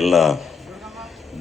ಎಲ್ಲ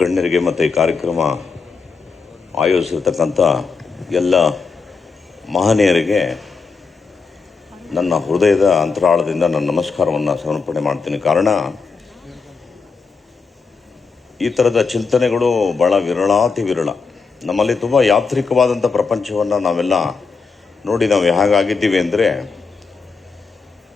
ಗಣ್ಯರಿಗೆ ಮತ್ತು ಈ ಕಾರ್ಯಕ್ರಮ ಆಯೋಜಿಸಿರ್ತಕ್ಕಂಥ ಎಲ್ಲ ಮಹನೀಯರಿಗೆ ನನ್ನ ಹೃದಯದ ಅಂತರಾಳದಿಂದ ನನ್ನ ನಮಸ್ಕಾರವನ್ನು ಸಮರ್ಪಣೆ ಮಾಡ್ತೀನಿ. ಕಾರಣ, ಈ ಥರದ ಚಿಂತನೆಗಳು ಭಾಳ ವಿರಳಾತಿ ವಿರಳ. ನಮ್ಮಲ್ಲಿ ತುಂಬ ಯಾತ್ರಿಕವಾದಂಥ ಪ್ರಪಂಚವನ್ನು ನಾವೆಲ್ಲ ನೋಡಿ ನಾವು ಹೇಗಾಗಿದ್ದೀವಿ ಅಂದರೆ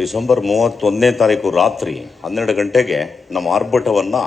ಡಿಸೆಂಬರ್ ಮೂವತ್ತೊಂದನೇ ತಾರೀಕು ರಾತ್ರಿ ಹನ್ನೆರಡು ಗಂಟೆಗೆ ನಮ್ಮ ಆರ್ಭಟವನ್ನು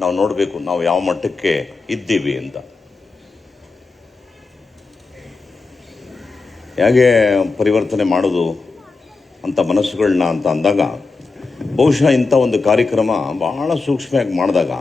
ನಾವು ನೋಡಬೇಕು, ನಾವು ಯಾವ ಮಟ್ಟಕ್ಕೆ ಇದ್ದೀವಿ ಅಂತ. ಹೇಗೆ ಪರಿವರ್ತನೆ ಮಾಡೋದು ಅಂತ ಮನಸ್ಸುಗಳನ್ನ ಅಂತ ಅಂದಾಗ, ಬಹುಶಃ ಇಂಥ ಒಂದು ಕಾರ್ಯಕ್ರಮ ಬಹಳ ಸೂಕ್ಷ್ಮವಾಗಿ ಮಾಡಿದಾಗ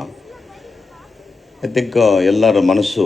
ಐ ಥಿಂಕ್ ಎಲ್ಲರ ಮನಸ್ಸು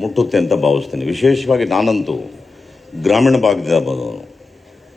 ಮುಟ್ಟುತ್ತೆ ಅಂತ ಭಾವಿಸ್ತೀನಿ. ವಿಶೇಷವಾಗಿ ನಾನಂತೂ ಗ್ರಾಮೀಣ ಭಾಗದಿಂದ ಬಂದವನು.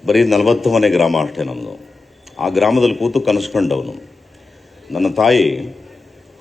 ಬರೀ ನಲವತ್ತು ಮನೆ ಗ್ರಾಮ ಅಷ್ಟೇ ನಮ್ಮದು ಆ ಗ್ರಾಮದಲ್ಲಿ ಕೂತು ಕನಸ್ಕೊಂಡವನು. ನನ್ನ ತಾಯಿ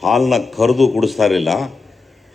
ಹಾಲನ್ನ ಕರೆದು ಕುಡಿಸ್ತಾ ಇರಲಿಲ್ಲ.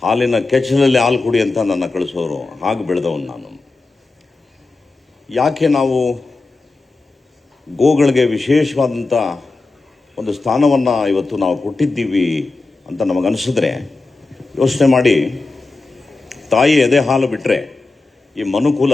ಹಾಲಿನ ಕೆಚ್ಚಲಲ್ಲಿ ಹಾಲು ಕುಡಿ ಅಂತ ನನ್ನ ಕಳಿಸೋರು. ಹಾಗೆ ಬೆಳೆದವನು ನಾನು. ಯಾಕೆ ನಾವು ಗೋಗಳಿಗೆ ವಿಶೇಷವಾದಂಥ ಒಂದು ಸ್ಥಾನವನ್ನು ಇವತ್ತು ನಾವು ಕೊಟ್ಟಿದ್ದೀವಿ ಅಂತ ನಮಗನಿಸಿದ್ರೆ ಯೋಚನೆ ಮಾಡಿ, ತಾಯಿ ಎದೆ ಹಾಲು ಬಿಟ್ಟರೆ ಈ ಮನುಕುಲ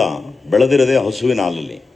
ಬೆಳೆದಿರೋದೇ ಹಸುವಿನ ಹಾಲಲ್ಲಿ.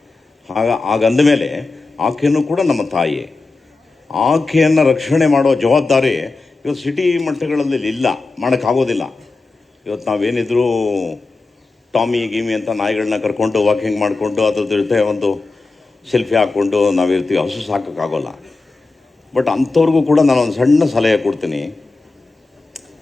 ಆಗ ಹಾಗಂದ ಮೇಲೆ ಆಕೆಯೂ ಕೂಡ ನಮ್ಮ ತಾಯಿ. ಆಕೆಯನ್ನು ರಕ್ಷಣೆ ಮಾಡೋ ಜವಾಬ್ದಾರಿ ಇವತ್ತು ಸಿಟಿ ಮಟ್ಟಗಳಲ್ಲಿ ಇಲ್ಲ, ಮಾಡೋಕ್ಕಾಗೋದಿಲ್ಲ. ಇವತ್ತು ನಾವೇನಿದ್ರು ಟಾಮಿ, ಗೀಮಿ ಅಂತ ನಾಯಿಗಳನ್ನ ಕರ್ಕೊಂಡು ವಾಕಿಂಗ್ ಮಾಡಿಕೊಂಡು ಅದ್ರ ಜೊತೆ ಒಂದು ಸೆಲ್ಫಿ ಹಾಕ್ಕೊಂಡು ನಾವಿರ್ತೀವಿ. ಹಸು ಸಾಕೋಕ್ಕಾಗೋಲ್ಲ. ಬಟ್ ಅಂಥವ್ರಿಗೂ ಕೂಡ ನಾನು ಒಂದು ಸಣ್ಣ ಸಲಹೆ ಕೊಡ್ತೀನಿ.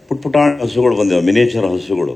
ಪುಟ್ ಪುಟ ಹಸುಗಳು ಬಂದಿವೆ, ಮಿನೇಚರ್ ಹಸುಗಳು.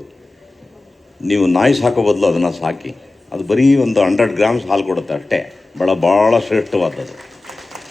ನೀವು ನಾಯಿ ಸಾಕೋ ಬದಲು ಅದನ್ನು ಸಾಕಿ. ಅದು ಬರೀ ಒಂದು ಹಂಡ್ರೆಡ್ ಗ್ರಾಮ್ಸ್ ಹಾಲು ಕೊಡುತ್ತೆ ಅಷ್ಟೇ. ಭಾಳ ಭಾಳ ಶ್ರೇಷ್ಠವಾದದ್ದು.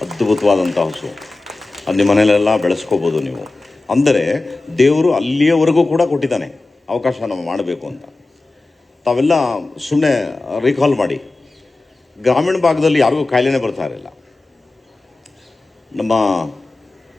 ಅದ್ಭುತವಾದಂಥ ಹಸು. ಅದು ನಿಮ್ಮ ಮನೇಲೆಲ್ಲ ಬೆಳೆಸ್ಕೋಬೋದು ನೀವು. ಅಂದರೆ ದೇವರು ಅಲ್ಲಿಯವರೆಗೂ ಕೂಡ ಕೊಟ್ಟಿದ್ದಾನೆ. ಅವಕಾಶ ನಾವು ಮಾಡಬೇಕು ಅಂತ. ತಾವೆಲ್ಲ ಸುಮ್ಮನೆ ರೀಕಾಲ್ ಮಾಡಿ. ಗ್ರಾಮೀಣ ಭಾಗದಲ್ಲಿ ಯಾರಿಗೂ ಕಾಯಿಲೆನೇ ಬರ್ತಾ ಇರಲಿಲ್ಲ. ನಮ್ಮ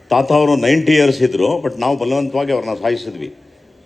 ತಾತ ಅವರು ನೈಂಟಿ ಇಯರ್ಸ್ ಇದ್ದರು ಬಟ್ ನಾವು ಬಲವಂತವಾಗಿ ಅವ್ರನ್ನ ಸಾಯಿಸಿದ್ವಿ.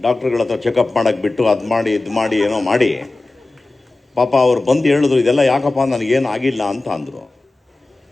ಡಾಕ್ಟ್ರುಗಳ ಹತ್ರ ಚೆಕಪ್ ಮಾಡೋಕ್ಕೆ ಬಿಟ್ಟು ಅದು ಮಾಡಿ, ಇದು ಮಾಡಿ ಏನೋ ಮಾಡಿ. ಪಾಪ ಅವ್ರು ಬಂದು ಹೇಳಿದ್ರು, ಇದೆಲ್ಲ ಯಾಕಪ್ಪ? ನನಗೇನು ಆಗಿಲ್ಲ ಅಂತ ಅಂದರು.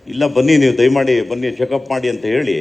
ಇಲ್ಲ ಬನ್ನಿ, ನೀವು ದಯಮಾಡಿ ಬನ್ನಿ ಚೆಕಪ್ ಮಾಡಿ ಅಂತ ಹೇಳಿ,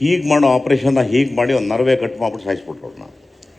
ಹೀಗೆ ಮಾಡೋ ಆಪ್ರೇಷನ್ನ ಹೀಗೆ ಮಾಡಿ ಒಂದು ನರ್ವೇ ಕಟ್ ಮಾಡ್ಬಿಟ್ಟು ಸಾಯಿಸ್ಬಿಟ್ರು ಅವ್ರನ್ನ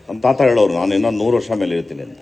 ನಮ್ಮ ತಾತ ಹೇಳೋರು, ನಾನು ಇನ್ನೊಂದು ನೂರು ವರ್ಷ ಮೇಲೆ ಇರ್ತೀನಿ ಅಂತ.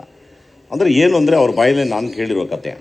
ಅಂದರೆ ಏನು ಅಂದರೆ ಅವ್ರ ಬಾಯಲ್ಲಿ ನಾನು ಕೇಳಿರೋ ಕತೆ.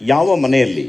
ಯಾವ ಮನೆಯಲ್ಲಿ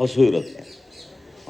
ಹಸು ಇರುತ್ತೆ,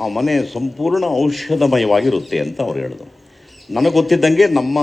ಆ ಮನೆ ಸಂಪೂರ್ಣ ಔಷಧಮಯವಾಗಿರುತ್ತೆ ಅಂತ ಅವ್ರು ಹೇಳಿದ್ರು. ನನಗೆ ಗೊತ್ತಿದ್ದಂಗೆ ನಮ್ಮ,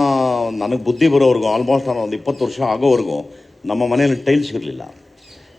ನನಗೆ ಬುದ್ಧಿ ಬರೋವರೆಗೂ ಆಲ್ಮೋಸ್ಟ್ ನಾನು ಒಂದು ಇಪ್ಪತ್ತು ವರ್ಷ ಆಗೋವರೆಗೂ ನಮ್ಮ ಮನೆಯಲ್ಲಿ ಟೈಲ್ಸ್ ಇರಲಿಲ್ಲ.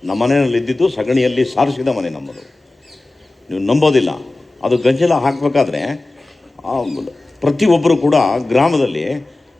ನಮ್ಮ ಮನೆಯಲ್ಲಿ ಇದ್ದಿದ್ದು ಸಗಣಿಯಲ್ಲಿ ಸಾರಿಸಿದ ಮನೆ ನಮ್ಮದು. ನೀವು ನಂಬೋದಿಲ್ಲ. ಅದು ಗಂಜಲ ಹಾಕಬೇಕಾದ್ರೆ ಪ್ರತಿಯೊಬ್ಬರು ಕೂಡ ಗ್ರಾಮದಲ್ಲಿ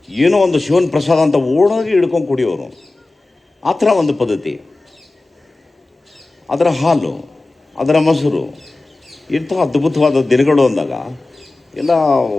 ಏನೋ ಒಂದು ಶಿವನ ಪ್ರಸಾದ ಅಂತ ಓಡೋಗಿ ಹಿಡ್ಕೊಂಡು ಕುಡಿಯೋರು. ಆ ಥರ ಒಂದು ಪದ್ಧತಿ. ಅದರ ಹಾಲು, ಅದರ ಮೊಸರು ಇಂಥ ಅದ್ಭುತವಾದ ದಿನಗಳು ಅಂದಾಗ ಎಲ್ಲ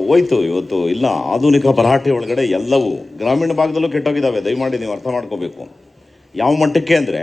ಹೋಯ್ತು ಇವತ್ತು. ಇಲ್ಲ, ಆಧುನಿಕ ಭರಾಟೆ ಒಳಗಡೆ ಎಲ್ಲವೂ ಗ್ರಾಮೀಣ ಭಾಗದಲ್ಲೂ ಕೆಟ್ಟೋಗಿದ್ದಾವೆ. ದಯಮಾಡಿ ನೀವು ಅರ್ಥ ಮಾಡ್ಕೋಬೇಕು. ಯಾವ ಮಟ್ಟಕ್ಕೆ ಅಂದರೆ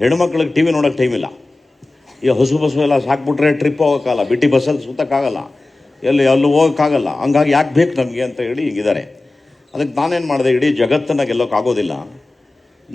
ಹೆಣ್ಮಕ್ಳಿಗೆ ಟಿ ವಿ ನೋಡೋಕ್ಕೆ ಟೈಮ್ ಇಲ್ಲ. ಈ ಹಸು ಬಸು ಎಲ್ಲ ಸಾಕ್ಬಿಟ್ರೆ ಟ್ರಿಪ್ ಹೋಗೋಕ್ಕಾಗಲ್ಲ ಬಿಟ್ಟಿ ಬಸ್ಸಲ್ಲಿ ಸುತ್ತಕ್ಕಾಗಲ್ಲ ಎಲ್ಲಿ ಅಲ್ಲಿ ಹೋಗೋಕ್ಕಾಗಲ್ಲ. ಹಂಗಾಗಿ ಯಾಕೆ ಬೇಕು ನಮಗೆ ಅಂತ ಹೇಳಿ ಹಿಂಗಿದ್ದಾರೆ. ಅದಕ್ಕೆ ನಾನೇನು ಮಾಡಿದೆ, ಇಡೀ ಜಗತ್ತನ್ನು ಗೆಲ್ಲೋಕ್ಕಾಗೋದಿಲ್ಲ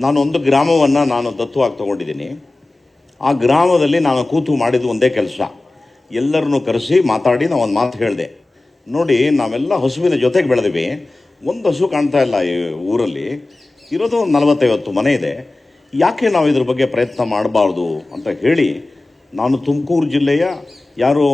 ನಾನು ಒಂದು ಗ್ರಾಮವನ್ನು ನಾನು ದತ್ತುವಾಗಿ ತೊಗೊಂಡಿದ್ದೀನಿ. ಆ ಗ್ರಾಮದಲ್ಲಿ ನಾನು ಕೂತು ಮಾಡಿದ್ದು ಒಂದೇ ಕೆಲಸ. ಎಲ್ಲರನ್ನೂ ಕರೆಸಿ ಮಾತಾಡಿ ನಾವು ಒಂದು ಮಾತು ಹೇಳಿದೆ. ನೋಡಿ, ನಾವೆಲ್ಲ ಹಸುವಿನ ಜೊತೆಗೆ ಬೆಳೆದಿವಿ. ಒಂದು ಹಸು ಕಾಣ್ತಾ ಇಲ್ಲ ಈ ಊರಲ್ಲಿ. ಇರೋದು ಒಂದು ನಲವತ್ತೈವತ್ತು ಮನೆ ಇದೆ. ಯಾಕೆ ನಾವು ಇದ್ರ ಬಗ್ಗೆ ಪ್ರಯತ್ನ ಮಾಡಬಾರ್ದು ಅಂತ ಹೇಳಿ ನಾನು ತುಮಕೂರು ಜಿಲ್ಲೆಯ ಯಾರು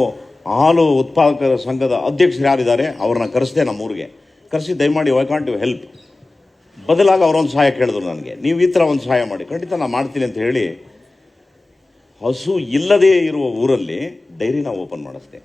ಹಾಲು ಉತ್ಪಾದಕರ ಸಂಘದ ಅಧ್ಯಕ್ಷರು ಯಾರಿದ್ದಾರೆ, ಅವ್ರನ್ನ ಕರೆಸಿದೆ ನಮ್ಮೂರಿಗೆ. ಕರೆಸಿ ದಯಮಾಡಿ ವೈ ಕಾಂಟ್ ಯು ಹೆಲ್ಪ್ ಬದಲಾಗಿ ಅವರೊಂದು ಸಹಾಯ ಕೇಳಿದ್ರು ನನಗೆ. ನೀವು ಈ ಥರ ಒಂದು ಸಹಾಯ ಮಾಡಿ. ಖಂಡಿತ ನಾನು ಮಾಡ್ತೀನಿ ಅಂತ ಹೇಳಿ ಹಸು ಇಲ್ಲದೇ ಇರುವ ಊರಲ್ಲಿ ಡೈರಿನ ಓಪನ್ ಮಾಡಿಸ್ದೆ.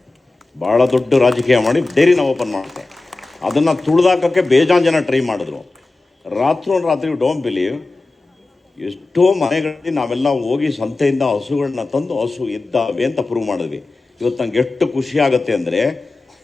ಭಾಳ ದೊಡ್ಡ ರಾಜಕೀಯ ಮಾಡಿ ಡೈರಿನ ಓಪನ್ ಮಾಡಿದೆ ಅದನ್ನು ತುಳಿದಾಕಕ್ಕೆ ಬೇಜಾನ್ ಜನ ಟ್ರೈ ಮಾಡಿದ್ರು. ರಾತ್ರಿ ರಾತ್ರಿ ಡೋಂಟ್ ಬಿಲೀವ್ ಎಷ್ಟೋ ಮನೆಗಳಲ್ಲಿ ನಾವೆಲ್ಲ ಹೋಗಿ ಸಂತೆಯಿಂದ ಹಸುಗಳನ್ನ ತಂದು ಹಸು ಇದ್ದಾವೆ ಅಂತ ಪ್ರೂವ್ ಮಾಡಿದ್ವಿ. ಇವತ್ತು ನಂಗೆ ಎಷ್ಟು ಖುಷಿ ಆಗುತ್ತೆ ಅಂದರೆ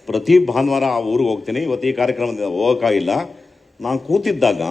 ಪ್ರತಿ ಭಾನುವಾರ ಆ ಊರಿಗೆ ಹೋಗ್ತೀನಿ, ಇವತ್ತು ಈ ಕಾರ್ಯಕ್ರಮದಿಂದ ಹೋಗೋಕ್ಕಾಗಿಲ್ಲ. ನಾನು ಕೂತಿದ್ದಾಗ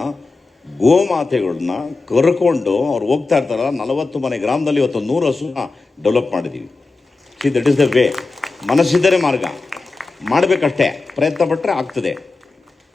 ಗೋಮಾತೆಗಳನ್ನ ಕರ್ಕೊಂಡು ಅವ್ರು ಹೋಗ್ತಾ ಇರ್ತಾರಲ್ಲ, ನಲವತ್ತು ಮನೆ ಗ್ರಾಮದಲ್ಲಿ ಇವತ್ತು ನೂರು ಹಸುನ ಡೆವಲಪ್ ಮಾಡಿದ್ದೀವಿ see that is the way ಮನಸ್ಸಿದ್ದರೆ ಮಾರ್ಗ. ಮಾಡಬೇಕಷ್ಟೇ. ಪ್ರಯತ್ನ ಪಟ್ಟರೆ ಆಗ್ತದೆ.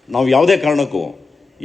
ನಾವು ಯಾವುದೇ ಕಾರಣಕ್ಕೂ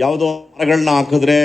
ಯಾವುದೋ ಮರಗಳನ್ನ ಹಾಕಿದ್ರೆ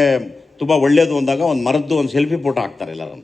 ತುಂಬ ಒಳ್ಳೆಯದು ಅಂದಾಗ ಒಂದು ಮರದ್ದು ಒಂದು ಸೆಲ್ಫಿ ಫೋಟೋ ಹಾಕ್ತಾರೆ ಎಲ್ಲರೂ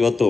ಇವತ್ತು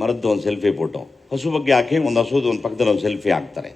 ಮರದ್ದು ಒಂದು ಸೆಲ್ಫಿ ಫೋಟೋ ಹಸು ಬಗ್ಗೆ ಹಾಕಿ ಒಂದು ಹಸುದು ಒಂದು ಪಕ್ಕದಲ್ಲಿ ಒಂದು ಸೆಲ್ಫಿ ಹಾಕ್ತಾರೆ.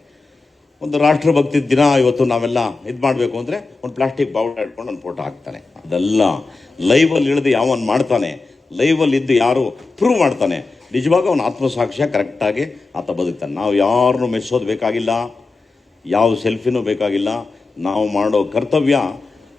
ಒಂದು ರಾಷ್ಟ್ರಭಕ್ತಿ ದಿನ ಇವತ್ತು ನಾವೆಲ್ಲ ಇದು ಮಾಡಬೇಕು ಅಂದರೆ ಒಂದು ಪ್ಲಾಸ್ಟಿಕ್ ಬೌಲ್ ಇಟ್ಕೊಂಡು ಒಂದು ಫೋಟೋ ಹಾಕ್ತಾನೆ ಅದೆಲ್ಲ ಲೈವಲ್ಲಿ ಇಳಿದು ಯಾವನ್ ಮಾಡ್ತಾನೆ ಲೈವಲ್ಲಿ ಇದ್ದು ಯಾರು ಪ್ರೂವ್ ಮಾಡ್ತಾನೆ ನಿಜವಾಗ ಅವನ ಆತ್ಮಸಾಕ್ಷ್ಯ ಕರೆಕ್ಟಾಗಿ ಆತ ಬದುಕ್ತಾನೆ. ನಾವು ಯಾರನ್ನೂ ಮೆಚ್ಚೋದು ಬೇಕಾಗಿಲ್ಲ, ಯಾವ ಸೆಲ್ಫಿನೂ ಬೇಕಾಗಿಲ್ಲ, ನಾವು ಮಾಡೋ ಕರ್ತವ್ಯ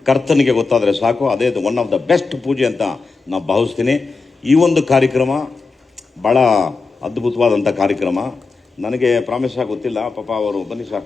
ಕರ್ತನಿಗೆ ಗೊತ್ತಾದರೆ ಸಾಕು, ಅದೇ ಒನ್ ಆಫ್ ದ ಬೆಸ್ಟ್ ಪೂಜೆ ಅಂತ ನಾನು ಭಾವಿಸ್ತೀನಿ. ಈ ಒಂದು ಕಾರ್ಯಕ್ರಮ ಭಾಳ ಅದ್ಭುತವಾದಂಥ ಕಾರ್ಯಕ್ರಮ. ನನಗೆ ಪ್ರಾಮಿಸ್ ಗೊತ್ತಿಲ್ಲ. ಪಾಪ ಅವರು, ಬನ್ನಿ ಸರ್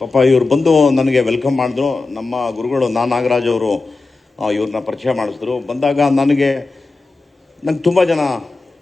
ಪಾಪ ಇವರು ಬಂದು ನನಗೆ ವೆಲ್ಕಮ್ ಮಾಡಿದ್ರು. ನಮ್ಮ ಗುರುಗಳು ನಾ ನಾಗರಾಜ್ ಅವರು ಇವ್ರನ್ನ ಪರಿಚಯ ಮಾಡಿಸಿದ್ರು. ಬಂದಾಗ ನನಗೆ, ನಂಗೆ ತುಂಬ ಜನ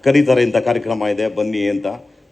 ಕರೀತಾರೆ ಇಂಥ ಕಾರ್ಯಕ್ರಮ ಇದೆ, ಬನ್ನಿ ಅಂತ.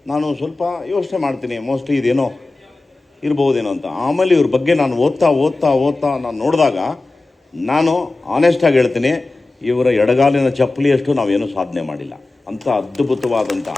ನಾನು ಸ್ವಲ್ಪ ಯೋಚನೆ ಮಾಡ್ತೀನಿ. ಮೋಸ್ಟ್ಲಿ ಇದೇನೋ ಇರ್ಬೋದೇನೋ ಅಂತ. ಆಮೇಲೆ ಇವ್ರ ಬಗ್ಗೆ ನಾನು ಓದ್ತಾ ಓದ್ತಾ ಓದ್ತಾ ನಾನು ನೋಡಿದಾಗ ನಾನು ಆನೆಸ್ಟಾಗಿ ಹೇಳ್ತೀನಿ, ಇವರ ಎಡಗಾಲಿನ ಚಪ್ಪಲಿಯಷ್ಟು ನಾವೇನು ಸಾಧನೆ ಮಾಡಿಲ್ಲ. ಅಂಥ ಅದ್ಭುತವಾದಂಥ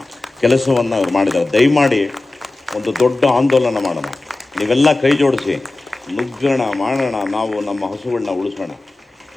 ಕೆಲಸವನ್ನು ಅವ್ರು ಮಾಡಿದ್ದಾರೆ. ದಯಮಾಡಿ ಒಂದು ದೊಡ್ಡ ಆಂದೋಲನ ಮಾಡೋಣ. ನೀವೆಲ್ಲ ಕೈ ಜೋಡಿಸಿ, ನುಗ್ಗೋಣ, ಮಾಡೋಣ, ನಾವು ನಮ್ಮ ಹಸುಗಳನ್ನ ಉಳಿಸೋಣ.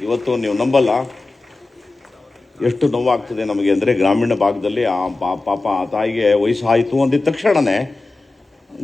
ಇವತ್ತು ನೀವು ನಂಬಲ್ಲ. ಎಷ್ಟು ನೋವಾಗ್ತದೆ ನಮಗೆ ಅಂದರೆ ಗ್ರಾಮೀಣ ಭಾಗದಲ್ಲಿ ಆ ಪಾಪ ಆ ತಾಯಿಗೆ ವಯಸ್ಸಾಯಿತು ಅಂದಿದ ತಕ್ಷಣವೇ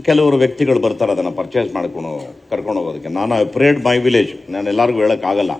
ಕೆಲವರು ವ್ಯಕ್ತಿಗಳು ಬರ್ತಾರೆ, ಅದನ್ನು ಪರ್ಚೇಸ್ ಮಾಡ್ಕೊಂಡು ಕರ್ಕೊಂಡು ಹೋಗೋದಕ್ಕೆ. ನಾನು ಅಪ್ರೇಡ್ ಮೈ ವಿಲೇಜ್ ನಾನು ಎಲ್ಲರಿಗೂ ಹೇಳೋಕ್ಕಾಗಲ್ಲ.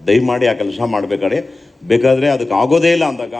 ದಯಮಾಡಿ ಆ ಕೆಲಸ ಮಾಡಬೇಕಾದ್ರೆ. ಬೇಕಾದರೆ ಅದಕ್ಕೆ ಆಗೋದೇ ಇಲ್ಲ ಅಂದಾಗ,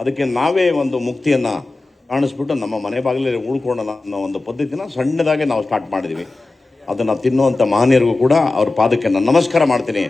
ಅದಕ್ಕೆ ನಾವೇ ಒಂದು ಮುಕ್ತಿಯನ್ನು ಕಾಣಿಸ್ಬಿಟ್ಟು ನಮ್ಮ ಮನೆ ಬಾಗಿಲಲ್ಲಿ ಉಳ್ಕೊಳ್ಳೋಣ ಅನ್ನೋ ಒಂದು ಪದ್ಧತಿನ ಸಣ್ಣದಾಗೆ ನಾವು ಸ್ಟಾರ್ಟ್ ಮಾಡಿದ್ದೀವಿ ಅದನ್ನು ತಿನ್ನುವಂಥ ಮಹನೀಯರಿಗೂ ಕೂಡ ಅವ್ರ ಪಾದಕ್ಕೆ ನಾನು ನಮಸ್ಕಾರ ಮಾಡ್ತೀನಿ.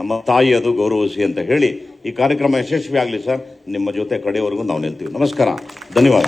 ನಮ್ಮ ತಾಯಿ ಅದು ಗೌರವಿಸಿ ಅಂತ ಹೇಳಿ ಈ ಕಾರ್ಯಕ್ರಮ ಯಶಸ್ವಿ ಆಗಲಿ ಸರ್. ನಿಮ್ಮ ಜೊತೆ ಕಡೆಯವರೆಗೂ ನಾವು ನಿಲ್ತೀವಿ. ನಮಸ್ಕಾರ. ಧನ್ಯವಾದ.